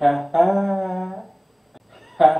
Ha ha. Ha.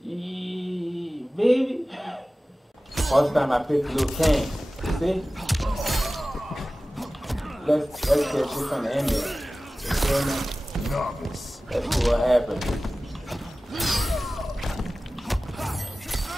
Yee, baby. First time I picked Liu Kang. See? Let's let's get the ending. You feel me? Novice. Let's see what happens.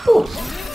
Ooh.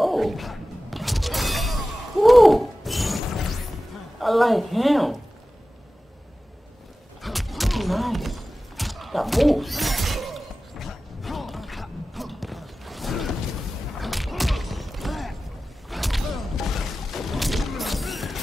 Oh. Ooh. I like him. Nice. Got moves.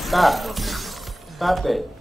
Stop. Stop it.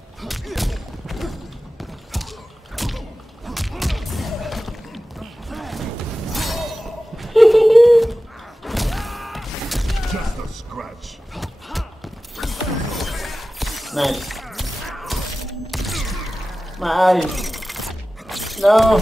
Eyes. No.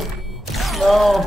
No.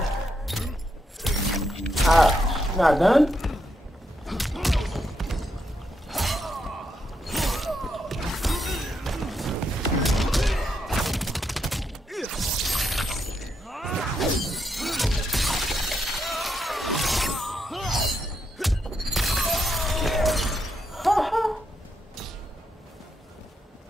Ah, not done?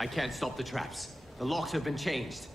I can't stop the traps. The locks have been changed.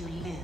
Require you live.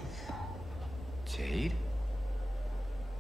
Jade?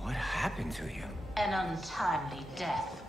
What happened to you? An untimely death.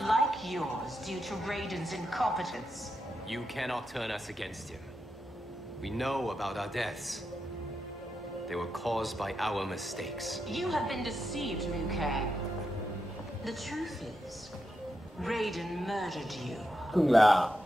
Like yours, due to Raiden's incompetence. You cannot turn us against him. We know about our deaths. They were caused by our mistakes. You have been deceived, Liu Kang. The truth is, Raiden murdered you. Kung Lao.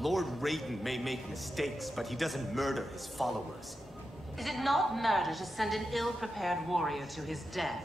Lord Raiden may make mistakes, but he doesn't murder his followers. Is it not murder to send an ill-prepared warrior to his death?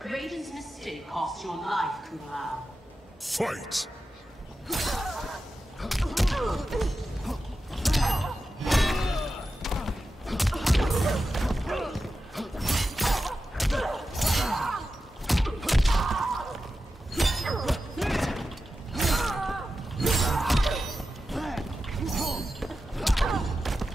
Raiden's mistake cost your life, Kung Fight!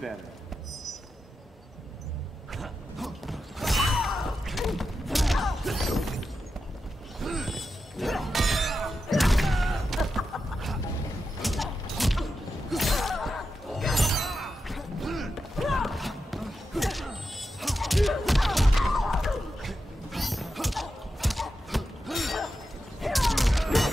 better.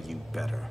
Like the real you better.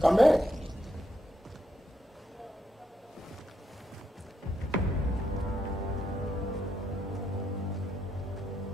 Come back.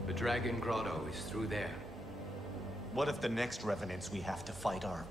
The Dragon Grotto is through there. What if the next revenants we have to fight are...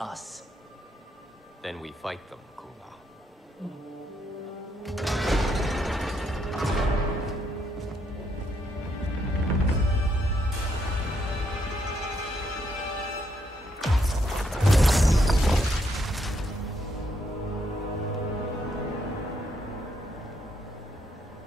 us? Then we fight them, Kung Lao.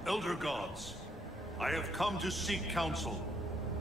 Elder gods, I have come to seek counsel.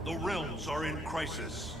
The realms are in crisis.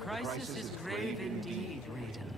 The crisis is grave indeed, Raiden.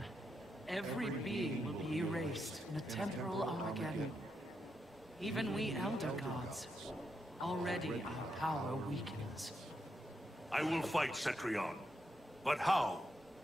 Every being will be erased in a temporal Armageddon. Even we Elder Gods. Already our power weakens. I will fight Cetrion. But how?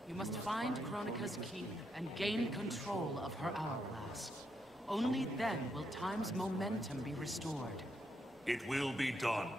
You must find Kronika's key and gain control of her hourglass. Only then will time's momentum be restored. It will be done.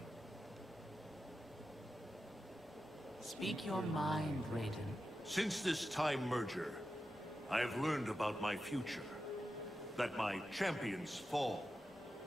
Speak your mind, Raiden. Since this time merger, I have learned about my future. That my champions fall.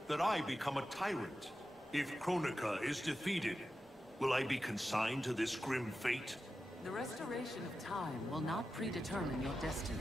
That I become a tyrant. If Kronika is defeated, will I be consigned to this grim fate? The restoration of time will not predetermine your destiny.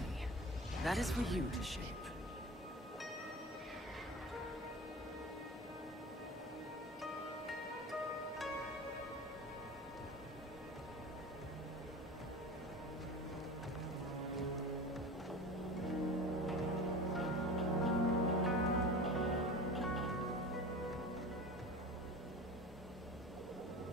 That is for you to shape.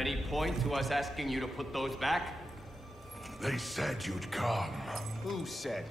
Any point to us asking you to put those back? They said you'd come. Who said?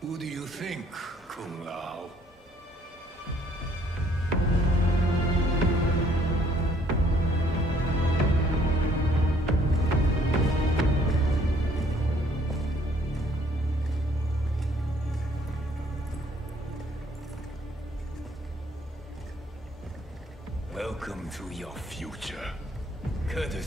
Who do you think, Kung Lao?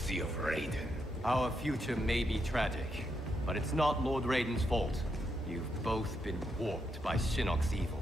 Courtesy of Raiden. Our future may be tragic, but it's not Lord Raiden's fault. You've both been warped by Shinnok's evil.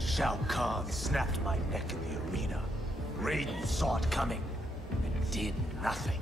Shao Kahn snapped my neck in the arena. Raiden saw it coming and did nothing.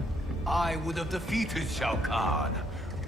I would have defeated Shao Kahn,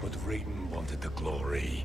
but Raiden wanted the glory.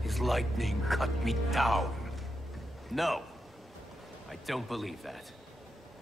His lightning cut me down. No, I don't believe that.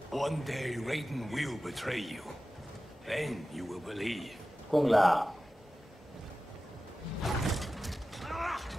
One day Raiden will betray you. Then you will believe. Kung Lao...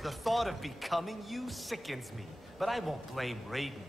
The thought of becoming you sickens me, but I won't blame Raiden.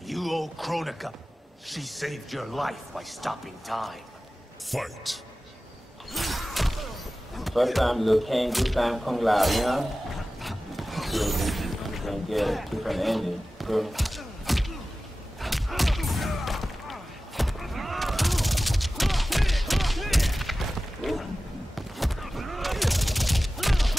You owe Kronika. She saved your life by stopping time. Fight. First time Liu Kang, this time Kung Lao, you know? You can get a different ending, bro.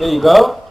There you go.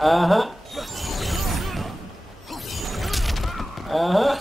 Uh-huh. Uh-huh.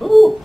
Ooh.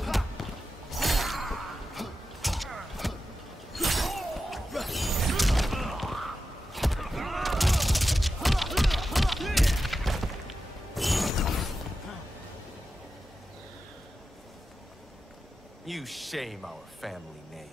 You shame our family name.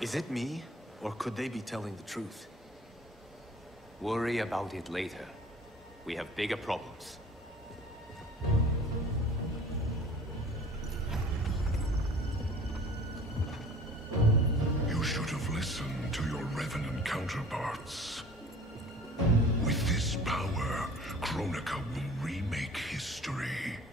Is it me? Or could they be telling the truth? Worry about it later. We have bigger problems.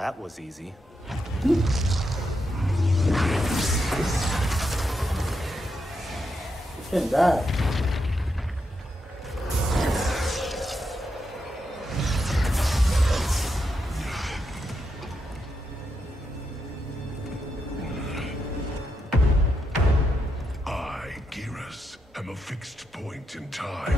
That was easy. Can die.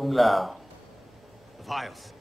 Kung Lao. The vials.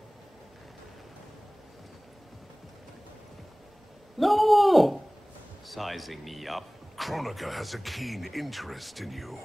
No! Sizing me up. Kronika has a keen interest in you.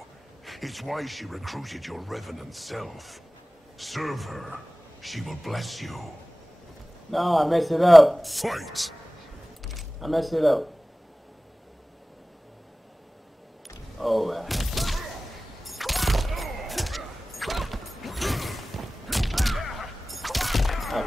It's why she recruited your revenant self. Serve her. She will bless you. No, I messed it up. Fight! I messed it up. Oh, well.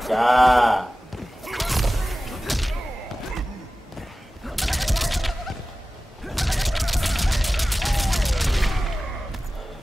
Ah. God.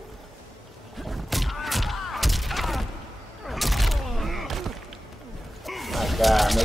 My God, I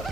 it.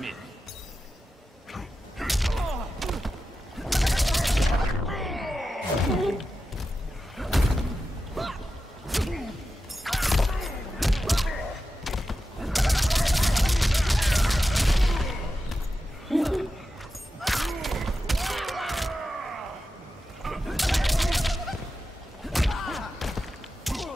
Myth.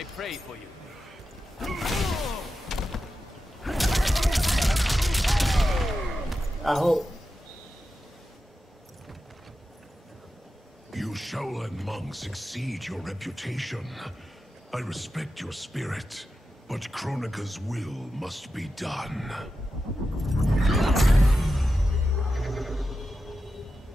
I pray for you. I hope. You Shaolin monks exceed your reputation. I respect your spirit, but Kronika's will must be done.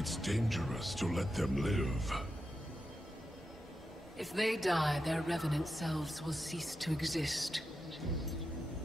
It's dangerous to let them live. If they die, their revenant selves will cease to exist.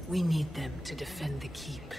We need them to defend the keep.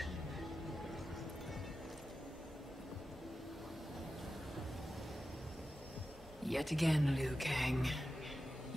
Yet again, Liu Kang.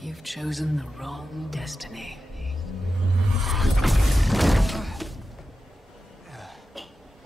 You've chosen the wrong destiny.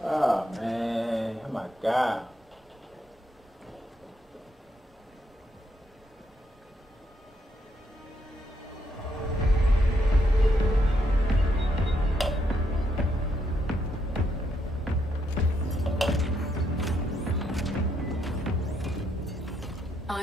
Oh, man. Oh, my God.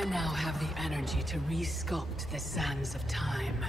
I now have the energy to re-sculpt the sands of time.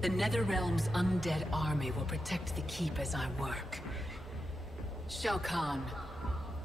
The Netherrealm's undead army will protect the keep as I work. Shao Kahn,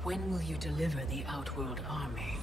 when will you deliver the Outworld army?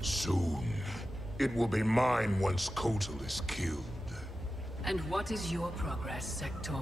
Soon. It will be mine once Kotal is killed. And what is your progress, Sektor?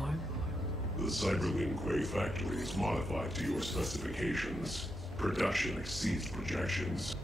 The Cyber Lin Kuei factory is modified to your specifications. Production exceeds projections.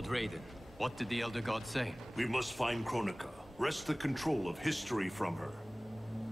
Lord Raiden, what did the Elder God say? We must find Kronika, wrest the control of history from her.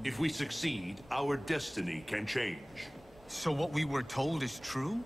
If we succeed, our destiny can change. So what we were told is true?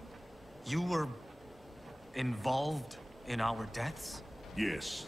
You were... involved in our deaths? Yes.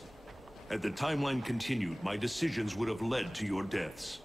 Had the timeline continued, my decisions would have led to your deaths.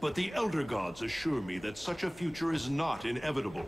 But the Elder Gods assure me that such a future is not inevitable.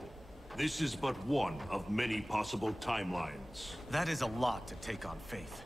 This is but one of many possible timelines. That is a lot to take on faith.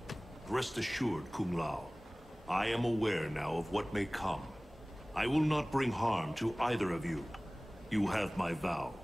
Rest assured, Kung Lao. I am aware now of what may come. I will not bring harm to either of you. You have my vow.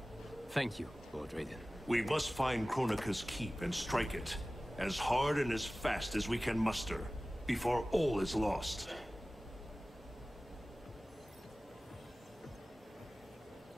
Thank you, Lord Raiden. We must find Kronika's keep and strike it. As hard and as fast as we can muster. Before all is lost.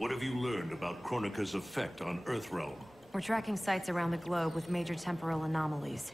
What have you learned about Kronika's effect on Earthrealm? We're tracking sites around the globe with major temporal anomalies.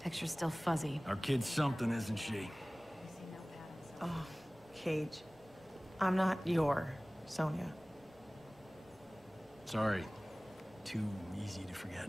Picture's still fuzzy. Our kid's something, isn't she? Oh, Cage. I'm not your Sonya. Sorry. Too easy to forget.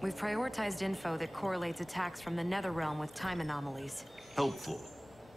We've prioritized info that correlates attacks from the Netherrealm with time anomalies. Helpful.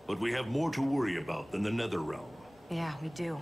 But we have more to worry about than the Netherrealm. Yeah, we do.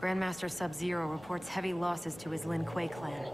Grandmaster Sub-Zero reports heavy losses to his Lin Kuei clan.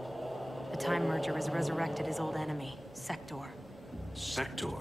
The Time Merger has resurrected his old enemy, Sektor. Sektor?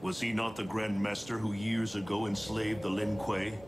Was he not the Grandmaster who years ago enslaved the Lin Kuei?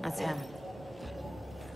That's him.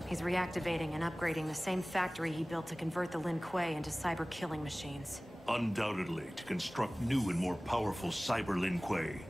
He's reactivating and upgrading the same factory he built to convert the Lin Kuei into cyber-killing machines. Undoubtedly, to construct new and more powerful cyber Lin Kuei.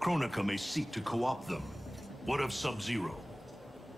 Kronika may seek to co-opt them. What of Sub-Zero?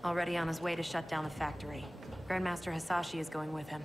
Already on his way to shut down the factory. Grandmaster Hasashi is going with him.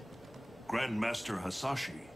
Grandmaster Hasashi?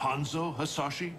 Hanzo Hasashi?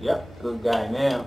Yep, good guy now.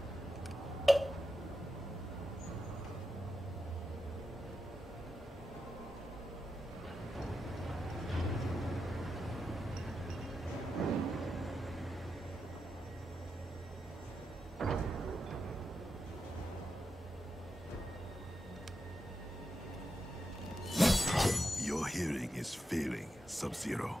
Your hearing is failing, Sub-Zero.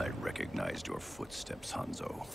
I recognized your footsteps, Hanzo.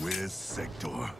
Where's Sektor?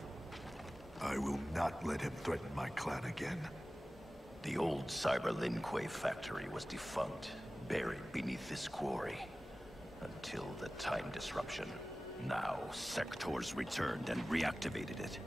I will not let him threaten my clan again. The old Cyber Lin Kuei factory was defunct, buried beneath this quarry. Until the time disruption. Now, Sektor's returned and reactivated it.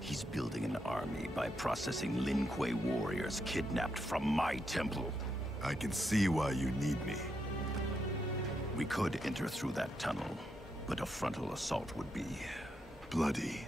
He's building an army by processing Lin Kuei warriors kidnapped from my temple. I can see why you need me. We could enter through that tunnel, but a frontal assault would be... Bloody.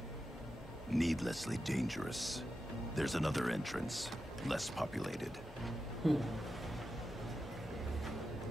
Needlessly dangerous. There's another entrance, less populated. Hmm.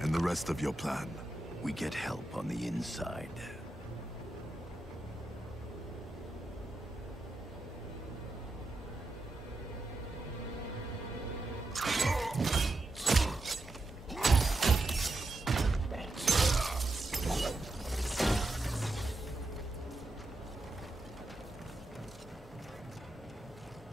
And the rest of your plan? We get help on the inside.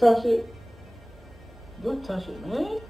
Touch it. Don't touch it, man.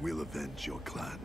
We'll avenge your clan.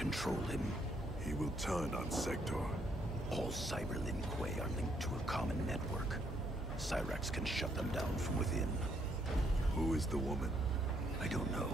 Control him... He will turn on Sektor. All Cyber Lin Kuei are linked to a common network. Cyrax can shut them down from within. Who is the woman? I don't know.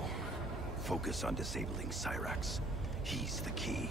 Focus on disabling Cyrax. He's the key.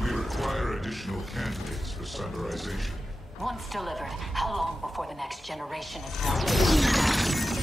We require additional candidates for cyberization. Once delivered, how long before the next generation is ready?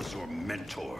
Was your mentor.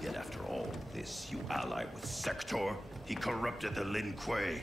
Yet after all this, you ally with Sektor. He corrupted the Lin Kuei.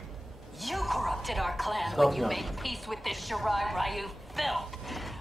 You corrupted our clan Stop when you now. made peace with this Shirai Ryu filth.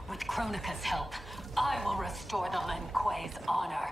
With Kronika's help, I will restore the Lin Kuei's honor.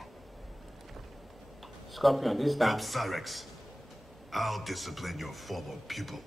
Scorpion, this time. Cyrax. I'll discipline your former pupil.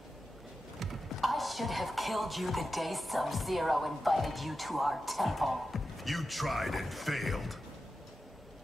I should have killed you the day Sub-Zero invited you to our temple. You tried and failed.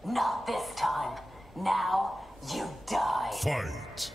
Not this time. Now, you die. Fight!